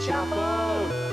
Chapel.